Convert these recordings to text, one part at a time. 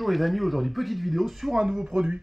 Bonjour les amis, aujourd'hui petite vidéo sur un nouveau produit,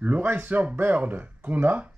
le Racer Bird qu'on a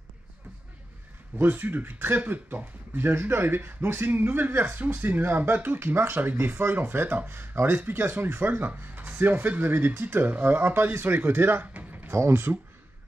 reçu depuis très peu de temps. Il vient juste d'arriver. Donc c'est une nouvelle version, c'est un bateau qui marche avec des foils en fait. Alors l'explication du foil, c'est en fait vous avez des petites, euh, un palier sur les côtés là, enfin en dessous,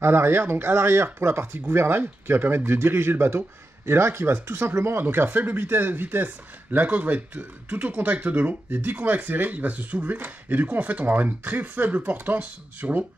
à l'arrière. Donc à l'arrière pour la partie gouvernail qui va permettre de diriger le bateau. Et là, qui va tout simplement, donc à faible vitesse, la coque va être tout au contact de l'eau. Et dès qu'on va accélérer, il va se soulever. Et du coup, en fait, on va avoir une très faible portance sur l'eau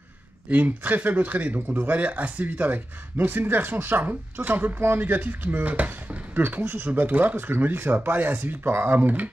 et une très faible traînée. Donc on devrait aller assez vite avec. Donc c'est une version charbon. Ça, c'est un peu le point négatif que je trouve sur ce bateau-là, parce que je me dis que ça va pas aller assez vite à mon goût.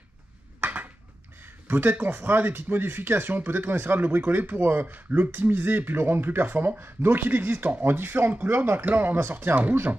Peut-être qu'on fera des petites modifications, peut-être qu'on essaiera de le bricoler pour euh, l'optimiser et puis le rendre plus performant. Donc il existe en différentes couleurs. Donc là, on a sorti un rouge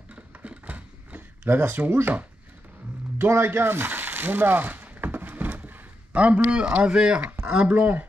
la version rouge. Dans la gamme, on a un bleu, un vert, un blanc,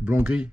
blanc-gris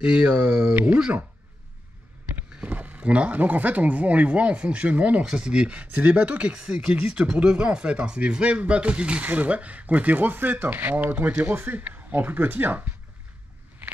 et euh, rouge qu'on a. Donc en fait, on, les voit en fonctionnement. Donc ça, c'est des, bateaux qui, existent pour de vrai en fait. Hein. C'est des vrais bateaux qui existent pour de vrai, qui ont été refaits en, qui été refaits en plus petit. Hein.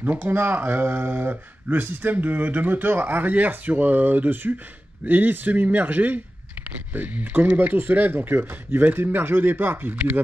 Donc on a euh, le système de, moteur arrière sur euh, dessus, hélice semi-mergée, comme le bateau se lève, donc euh, il va être immergé au départ, puis il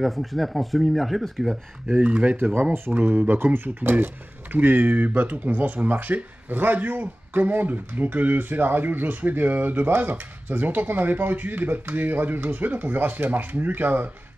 va, fonctionner après en semi-immergé parce qu'il va, euh, il va être vraiment sur le, bah, comme sur tous les, tous les bateaux qu'on vend sur le marché. Radio commande, donc euh, c'est la radio Josway de, base. Ça faisait longtemps qu'on n'avait pas utilisé des, radios Josway, donc on verra si elle marche mieux que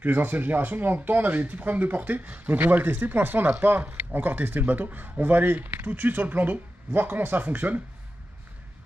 les anciennes générations. Dans le temps, on avait des petits problèmes de portée, donc on va le tester. Pour l'instant, on n'a pas encore testé le bateau. On va aller tout de suite sur le plan d'eau, voir comment ça fonctionne,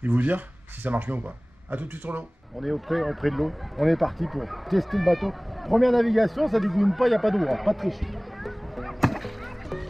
et vous dire si ça marche bien ou pas. A tout de suite sur l'eau. On est auprès, auprès de l'eau. On est parti pour tester le bateau. Première navigation, ça dégouline pas, il n'y a pas d'eau, hein, pas de triche.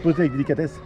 Posez avec délicatesse.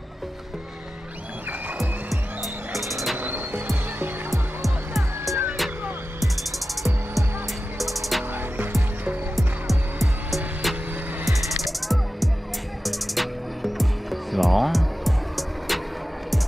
C'est marrant.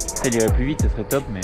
Ça irait plus vite, ce serait top, mais...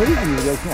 solide l'utilisation.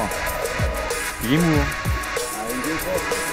Il est mou.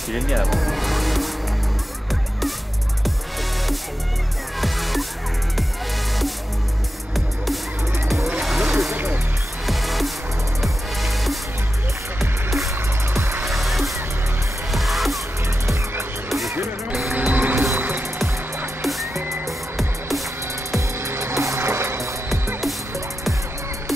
Hein. il est mis à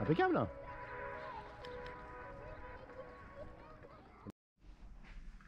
Impeccable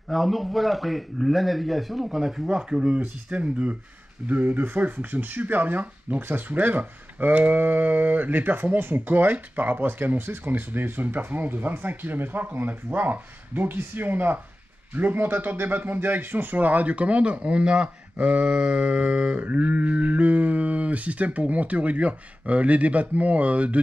Alors nous revoilà après la navigation, donc on a pu voir que le système de, de, fonctionne super bien, donc ça soulève. Euh, les performances sont correctes par rapport à ce qui est annoncé, parce qu'on est sur, des, sur une performance de 25 km/h comme on a pu voir. Donc ici on a l'augmentateur de débattement de direction sur la radiocommande, on a euh, le système pour augmenter ou réduire euh, les débattements euh, de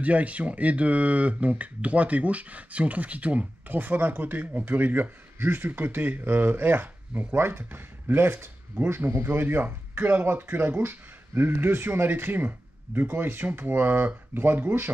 direction et de donc droite et gauche. Si on trouve qu'il tourne trop fort d'un côté, on peut réduire juste le côté R, donc right, left, gauche, donc on peut réduire que la droite que la gauche. Dessus, on a les trims de correction pour droite-gauche,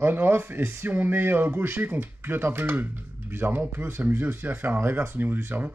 on-off, et si on est gaucher, qu'on pilote un peu bizarrement, on peut s'amuser aussi à faire un reverse au niveau du cerveau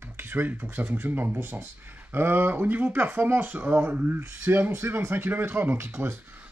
pour, soit, pour que ça fonctionne dans le bon sens. Euh, au niveau performance, alors c'est annoncé 25 km/h, donc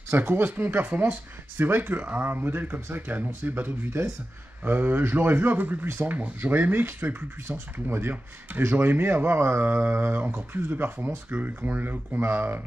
ça correspond aux performances. C'est vrai qu'un modèle comme ça qui a annoncé bateau de vitesse, euh, je l'aurais vu un peu plus puissant, moi. J'aurais aimé qu'il soit plus puissant, surtout, on va dire. Et j'aurais aimé avoir euh, encore plus de performance qu'on a,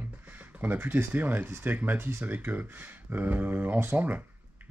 qu'on a pu tester. On a testé avec Matisse, avec euh, ensemble.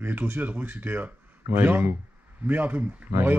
Et toi aussi, tu as trouvé que c'était Ouais, Bien. Mais un peu mou. Ouais,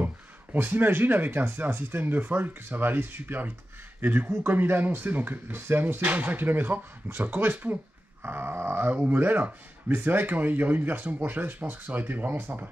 On- s'imagine avec un, un système de foil que ça va aller super vite. Et du coup, comme il a annoncé, donc c'est annoncé 25 km/h, donc ça correspond à- au modèle. Mais c'est vrai qu'il y aurait une version prochaine, je pense que ça aurait été vraiment sympa.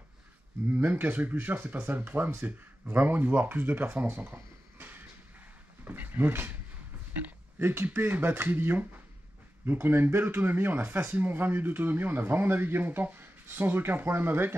Même qu'elle soit plus chère, c'est pas ça le problème, c'est vraiment il avoir plus de performance encore. Donc, équipé batterie Lyon. Donc on a une belle autonomie, on a facilement 20 minutes d'autonomie, on a vraiment navigué longtemps sans aucun problème avec.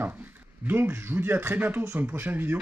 Donc je vous dis à très bientôt sur une prochaine vidéo.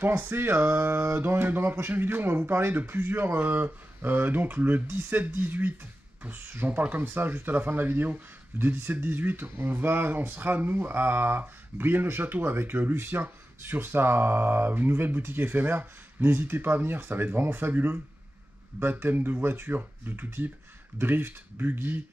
Pensez, euh, dans, ma prochaine vidéo, on va vous parler de plusieurs... euh, euh, donc le 17-18, pour- j'en parle comme ça juste à la fin de la vidéo. Le 17-18, on, on sera nous à Brienne-le-Château avec Lucien sur sa nouvelle boutique éphémère. N'hésitez pas à venir, ça va être vraiment fabuleux. Baptême de voitures de tout type, drift, buggy,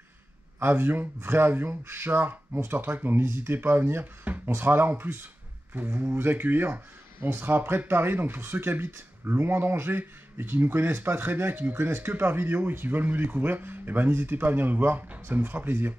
avion, vrai avion, char, monster truck. Donc n'hésitez pas à venir. On sera là en plus pour vous accueillir. On sera près de Paris, donc pour ceux qui habitent loin d'Angers et qui nous connaissent pas très bien, qui nous connaissent que par vidéo et qui veulent nous découvrir, eh ben n'hésitez pas à venir nous voir, ça nous fera plaisir.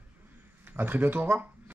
À très bientôt, au revoir.